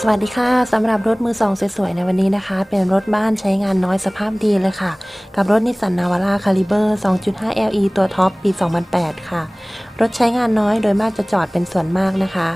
สวัสดีค่ะสำหรับรถมือสองสวยๆในวันนี้นะคะ เป็นรถบ้านใช้งานน้อยสภาพดีเลยค่ะ กับรถนิสสันนาวาร่าคาลิเบอร์ 2.5 LE ตัวท็อปปี 2008 ค่ะ รถใช้งานน้อยโดยมากจะจอดเป็นส่วนมากนะคะ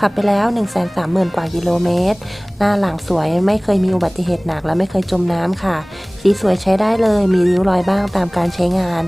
ขับไปแล้ว 130,000 กว่ากิโลเมตร หน้าหลังสวยไม่เคยมีอุบัติเหตุหนักและไม่เคยจมน้ำค่ะ สีสวยใช้ได้เลยมีริ้วรอยบ้างตามการใช้งาน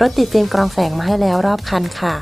รถติดฟิล์มกรองแสงมาให้แล้วรอบคันค่ะ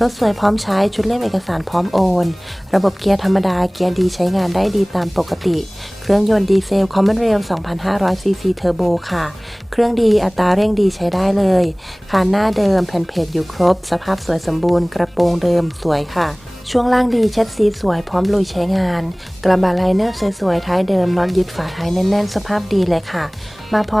รถสวยพร้อมใช้ชุดเล่มเอกสารพร้อมโอน ระบบเกียร์ธรรมดาเกียร์ดีใช้งานได้ดีตามปกติ เครื่องยนต์ดีเซล Common Rail 2,500ซีซีเทอร์โบค่ะ เครื่องดีอัตราเร่งดีใช้ได้เลยคานหน้าเดิมแผ่นเพจอยู่ครบ สภาพสวยสมบูรณ์กระโปรงเดิมสวยค่ะช่วงล่างดีเช็ดสีสวยพร้อมลุยใช้งาน กระบะไลเนอร์สวยๆท้ายเดิมน็อตยึดฝาท้ายแน่นๆ สภาพดีเลยค่ะ มาพร้อ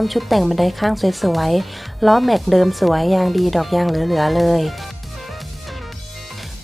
มชุดแต่งบันไดข้างสวยๆล้อแม็กเดิมสวยยางดีดอกยางเหลือๆเลย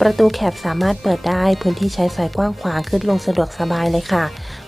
ประตูแคบสามารถเปิดได้ พื้นที่ใช้สอยกว้างขวางขึ้นลงสะดวกสบายเลยค่ะ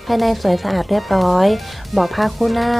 ภายในสวยสะอาดเรียบร้อย เบาะผ้าคู่หน้า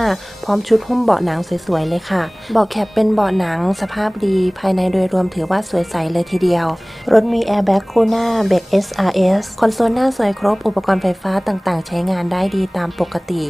พร้อมชุดหุ้มเบาะหนังสวยๆเลยค่ะ เบาะแคบเป็นเบาะหนังสภาพดี ภายในโดยรวมถือว่าสวยใสเลยทีเดียว รถมีแอร์แบ็กคู่หน้าเบรก SRS คอนโซลหน้าสวยครบ อุปกรณ์ไฟฟ้าต่างๆ ใช้งานได้ดีตามปกติ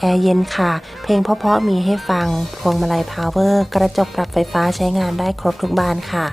แอร์เย็นค่ะ เพลงเพราะๆมีให้ฟัง พวงมาลัยพาวเวอร์ กระจกปรับไฟฟ้าใช้งานได้ครบทุกบานค่ะ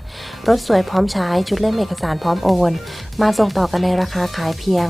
รถสวยพร้อมใช้ ชุดเล่มเอกสารพร้อมโอน มาส่งต่อกันในราคาขายเพียง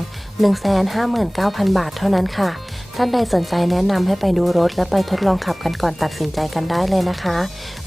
159,000 บาททเท่านั้นค่ะ ท่านใดสนใจแนะนำให้ไปดูรถและไปทดลองขับกันก่อนตัดสินใจกันได้เลยนะคะ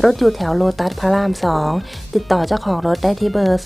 รถอยู่แถวโลตัสพระราม 2 ติดต่อเจ้าของรถได้ที่เบอร์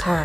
0859217346 ค่ะ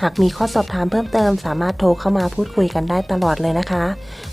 หากมีข้อสอบถามเพิ่มเติมสามารถโทรเข้ามาพูดคุยกันได้ตลอดเลยนะคะ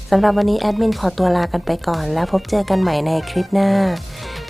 สำหรับวันนี้แอดมินขอตัวลากันไปก่อน แล้วพบเจอกันใหม่ในคลิปหน้า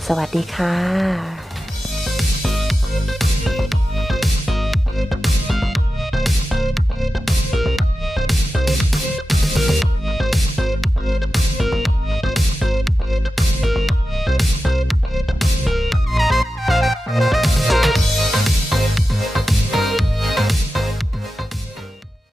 สวัสดีค่ะ